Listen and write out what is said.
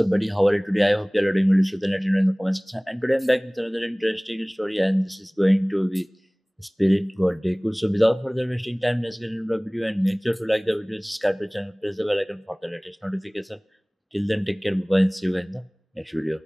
Up, buddy? How are you today? I hope you are doing well. So then let me know in the comments. section. And today I'm back with another interesting story, and this is going to be Spirit God Deku. So without further wasting time, let's get into the video and make sure to like the video, subscribe to the channel, press the bell icon for the latest notification. Till then, take care, bye, and see you guys in the next video.